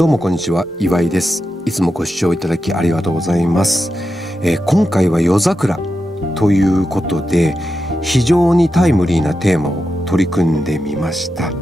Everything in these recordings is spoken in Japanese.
どうもこんにちは岩井です。いつもご視聴いただきありがとうございます、えー、今回は夜桜ということで非常にタイムリーなテーマを取り組んでみました。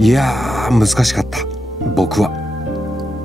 いやー難しかった。僕は。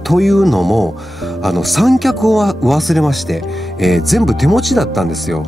というのもあの三脚を忘れまして、えー、全部手持ちだったんですよ。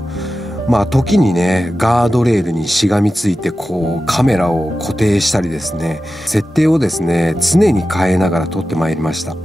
まあ時にねガードレールにしがみついてこうカメラを固定したりですね設定をですね常に変えながら撮ってまいりました。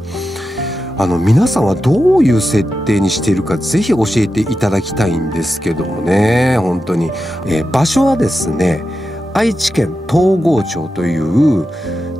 あの皆さんはどういう設定にしているかぜひ教えていただきたいんですけどもね本当に、えー、場所はですね愛知県東郷町という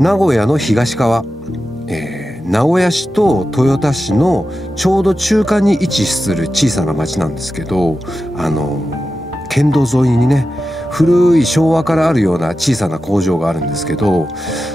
名古屋の東側、えー名古屋市と豊田市のちょうど中間に位置する小さな町なんですけどあの県道沿いにね古い昭和からあるような小さな工場があるんですけど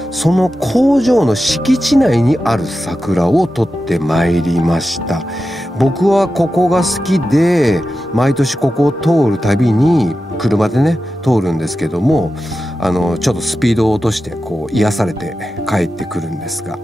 その工場の敷地内にある桜を撮ってまいりました。僕はここが好きで毎年ここを通るたびに車でね通るんですけどもあのちょっとスピードを落としてこう癒されて帰ってくるんですが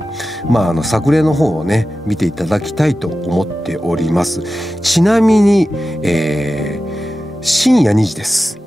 まああの作例の方をね見ていただきたいと思っております。ちなみに、えー、深夜2時です。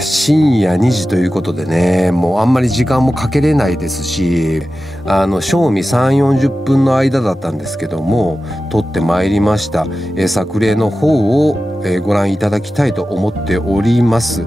深夜2時ということでねもうあんまり時間もかけれないですしあの賞味3 4 0分の間だったんですけども撮ってまいりました、作例の方を、ご覧いただきたいと思っております、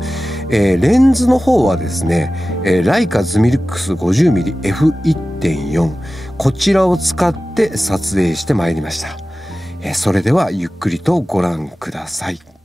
えー、レンズの方はですね、えー、ライカズミルックス 50mmF1.4 こちらを使って撮影してまいりました、えー、それではゆっくりとご覧ください。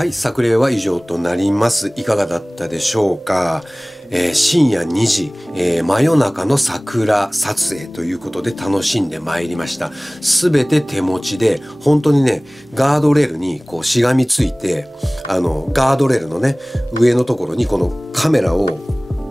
はい作例は以上となります。いかがだったでしょうか、えー、深夜2時、えー、真夜中の桜撮影ということで楽しんでまいりました。すべて手持ちで本当にねガードレールにこうしがみついてあのガードレールのね上のところにこのカメラを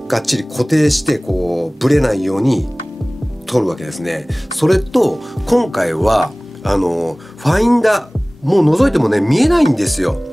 がっちり固定してこうブレないように撮るわけですね。それと今回はあのファインダーもう覗いてもね見えないんですよ。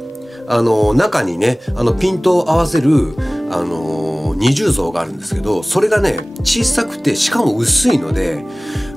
あの中にねあのピントを合わせるあの二重像があるんですけどそれがね小さくてしかも薄いので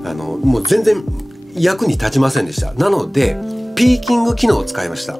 あのもう全然役に立ちませんでした。なのでピーキング機能を使いました。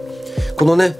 このね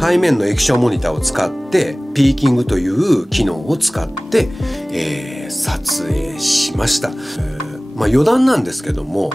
背面の液晶モニターを使ってピーキングという機能を使って、えー、撮影しました、えー、まあ、余談なんですけども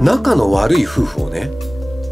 仲の悪い夫婦をね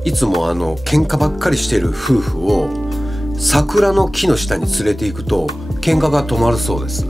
いつもあの喧嘩ばっかりしてる夫婦を桜の木の下に連れて行くと喧嘩が止まるそうです。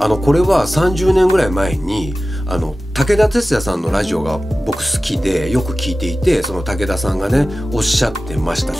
あのこれは30年ぐらい前にあの武田鉄矢さんのラジオが僕好きでよく聞いていてその武田さんがねおっしゃってました。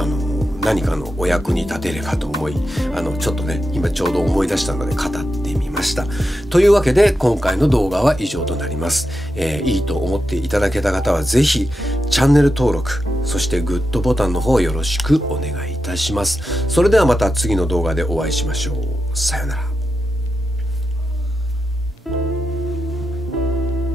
あの何かのお役に立てればと思いあのちょっとね今ちょうど思い出したので語ってみました。というわけで今回の動画は以上となります、えー、いいと思っていただけた方は是非チャンネル登録そしてグッドボタンの方よろしくお願いいたします。それではまた次の動画でお会いしましょう。さようなら。